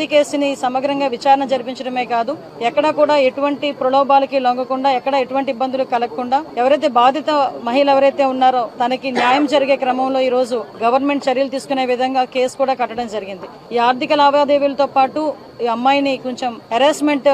హత్య కేసుని సమగ్రంగా విచారణ జరిపించడమే కాదు ఎక్కడ కూడా ఎటువంటి ప్రలోభాలకి లొంగకుండా ఎక్కడ ఎటువంటి ఇబ్బందులు కలగకుండా ఎవరైతే బాధిత మహిళ ఎవరైతే ఉన్నారో తనకి న్యాయం జరిగే క్రమంలో ఈ రోజు గవర్నమెంట్ చర్యలు తీసుకునే విధంగా కేసు కూడా కట్టడం జరిగింది. ఈ ఆర్థిక లావాదేవీలతో పాటు ఈ అమ్మాయిని కొంచెం హెరాస్మెంట్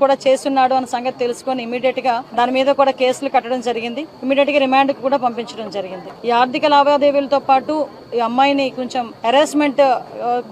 కూడా చేస్తున్నాడు అన్న సంగతి తెలుసుకొని ఇమీడియట్గా దాని మీద కూడా కేసులు కట్టడం జరిగింది. ఇమీడియట్గా రిమాండ్ కూడా పంపించడం జరిగింది. ఈ ఆర్థిక లావాదేవీలతో పాటు ఈ అమ్మాయిని కొంచెం హెరాస్మెంట్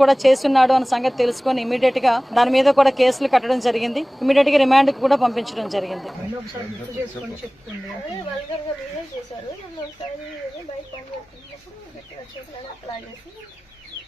కూడా చేస్తున్నాడు అన్న సంగతి తెలుసుకొని ఇమీడియట్గా దాని మీద కూడా కేసులు కట్టడం జరిగింది. ఇమీడియట్గా రిమాండ్ కూడా పంపించడం జరిగింది.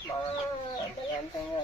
మా బలవంతంగా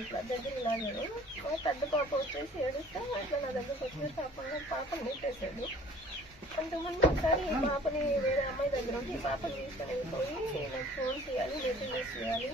ఇట్లా దగ్గర లాగాడు మా పెద్ద పాప వచ్చేసి ఏడుస్తే అట్లా నా దగ్గరకు వచ్చేసి పాప పాపని అంతకుముందు ఒకసారి ఈ పాపని వేరే అమ్మాయి దగ్గర ఉంటే ఈ పాపని తీసుకొని వెళ్ళిపోయి నాకు ఫోన్ చేయాలి మెసేజెస్ చేయాలి.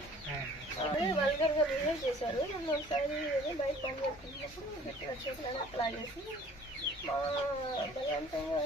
అదే వల్గర్గా బిహేవ్ చేశారు. నన్ను ఒకసారి ఏదో బయట పని చేస్తున్నప్పుడు గట్టిగా చేతులను అట్లా చేసి మా బలవంతంగా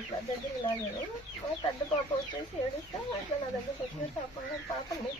ఇట్లా దగ్గర లాగాడు. మా పెద్ద పాప వచ్చేసి ఏడుస్తే అట్లా నా దగ్గరకు వచ్చేసి పాప పాపని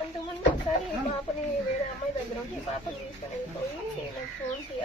అంతకుముందు ఒకసారి ఈ పాపని వేరే అమ్మాయి దగ్గర ఉంటే పాపని తీసుకుని వెళ్ళిపోయి నాకు ఫోన్ చేయాలి.